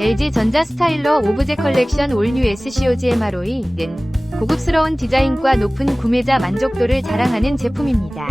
LG 전자 스타일러 오브제 컬렉션 올뉴 SCOG MROE는 고급스러운 디자인과 높은 구매자 만족도를 자랑하는 제품입니다.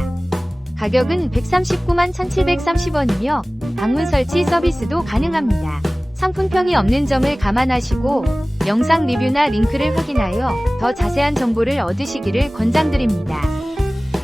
가격은 139만 1730원이며 방문 설치 서비스도 가능합니다. 상품평이 없는 점을 감안하시고 영상 리뷰나 링크를 확인하여 더 자세한 정보를 얻으시기를 권장드립니다.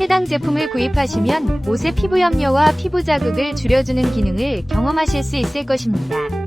해당 제품을 구입하시면 옷의 피부 염려와 피부 자극을 줄여주는 기능을 경험하실 수 있을 것입니다.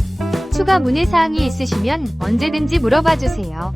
추가 문의 사항이 있으시면 언제든지 물어봐 주세요.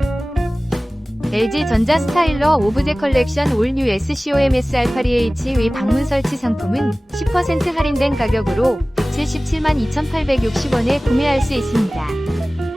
LG 전자 스타일러 오브제 컬렉션 올뉴 SCOMS 알파리H 의 방문 설치 상품은 10% 할인된 가격으로 177만 2,860원에 구매할 수 있습니다.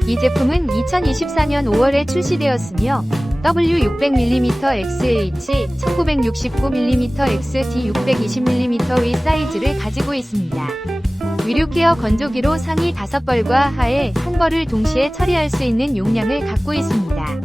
이 제품은 2024년 5월에 출시되었으며 W600mm XH, 1969mm XD 620mm의 사이즈를 가지고 있습니다. 위류케어 건조기로 상위 5벌과 하에 한 벌을 동시에 처리할 수 있는 용량을 갖고 있습니다.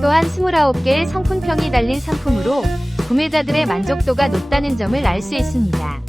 또한 29개의 상품평이 달린 상품으로 구매자들의 만족도가 높다는 점을 알 수 있습니다.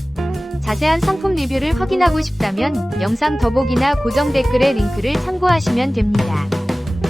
자세한 상품 리뷰를 확인하고 싶다면 영상 더보기나 고정 댓글의 링크를 참고하시면 됩니다.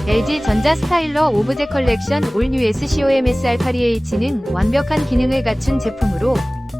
LG 전자 스타일러 오브제 컬렉션 올뉴 SCOMS 알파리H는 완벽한 기능을 갖춘 제품으로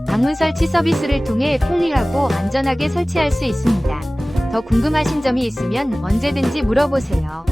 방문 설치 서비스를 통해 편리하고 안전하게 설치할 수 있습니다. 더 궁금하신 점이 있으면 언제든지 물어보세요.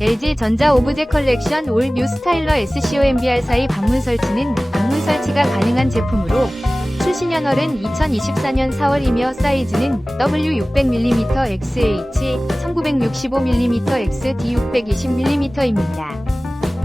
LG 전자 오브제 컬렉션 올 뉴 스타일러 SCOMBR 사이 방문 설치는 방문 설치가 가능한 제품으로 출시년월은 2024년 4월이며 사이즈는 W600mm XH, 1965mm XD 620mm입니다.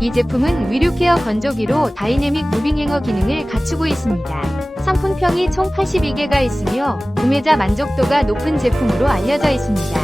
이 제품은 위류케어 건조기로 다이내믹 무빙행어 기능을 갖추고 있습니다. 상품평이 총 82개가 있으며 구매자 만족도가 높은 제품으로 알려져 있습니다.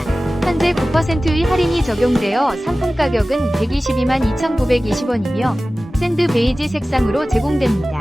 현재 9%의 할인이 적용되어 상품 가격은 122만 2,920원이며 샌드 베이지 색상으로 제공됩니다.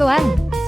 또한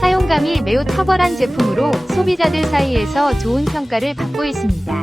사용감이 매우 탁월한 제품으로 소비자들 사이에서 좋은 평가를 받고 있습니다.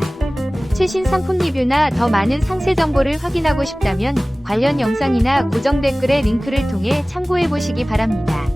최신 상품 리뷰나 더 많은 상세 정보를 확인하고 싶다면 관련 영상이나 고정 댓글의 링크를 통해 참고해 보시기 바랍니다.